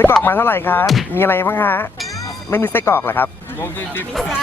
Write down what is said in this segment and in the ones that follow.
ส้กรอกมาเท่าไหร่ครับ มีอะไรบ้างฮะ ไม่มีไส้กรอกเหรอครับ มีไส้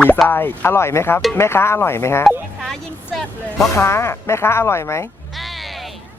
มีไส้ อร่อยไหมครับ แม่ค้าอร่อยไหมฮะ แม่ค้ายิ่งแซ่บเลยพ่อค้า แม่ค้าอร่อยไหม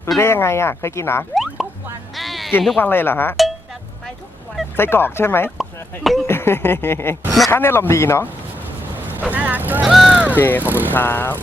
รู้ได้ยังไงอะ เคยกินเหรอทุกวันกินทุกวันเลยเหรอฮะ จะไปทุกวัน ไส้กรอกใช่ไหม แม่ค้าเนี่ยลมณ์ดีเนาะ น่ารักด้วย โอเค ขอบคุณครับ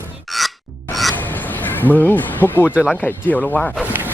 มึง พวกกูเจอร้านไข่เจียวแล้วว่า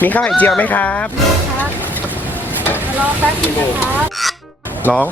มีข้าวไข่เจียวไหมครับครับร อแป๊บนึงนะครับน้อง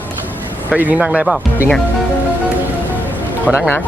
เก้าอี้นี้นั่งได้เปล่าจริงอะขอนั่งนะ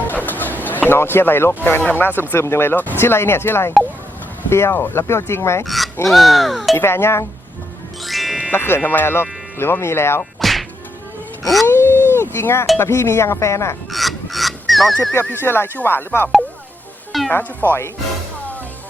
น้องเครียดอะไรลูกจะเป็นทำหน้าซึมๆจังเลยลูกชื่ออะไรเนี่ยชื่ออะไร เปรี้ยว แล้วเปรี้ยวจริงไหมอืมมีแฟนยังแล้วเขินทำไมอะลูกหรือว่ามีแล้วอืมจริงอะแต่พี่มียังกับแฟนอะน้องชื่อเปรี้ยวพี่ชื่ออะไรชื่อหวานหรือเปล่าฮะชื่อฝอย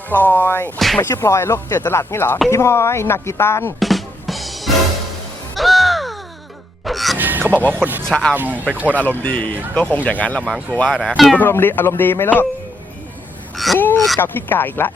พลอยทำไมชื่อพลอยลูกเจิดจรัสนี่เหรอพี่พลอยหนักกี่ตัน เขาบอกว่าคนชะอำเป็นคนอารมณ์ดี ก็คงอย่างนั้นละมั้งกูว่านะ หนูเป็นคนอารมณ์ดีอารมณ์ดีไหมลูกอื้อกับขี้กากอีกละ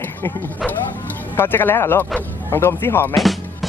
ก่อนเจอกันแล้วเหรอลูกลองดมซิหอมไหม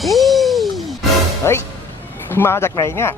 อื้อเฮ้ย มาจากไหนเนี่ย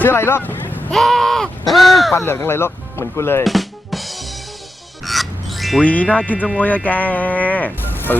ชื่ออะไรลูกฟันเหลืองจังเลยลูกเหมือนกูเลย อุ้ยน่ากินจังเลยอะแก ปื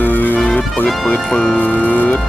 ดปืดปืดปืด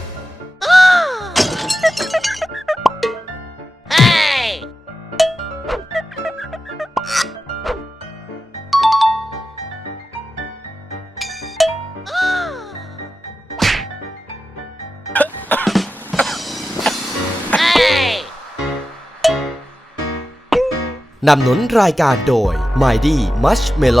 นำหนุนรายการโดย m i ดี้มัชเมโล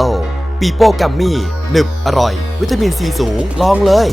ปีโป้กัมมี่หนึบอร่อย วิตามินซีสูง ลองเลย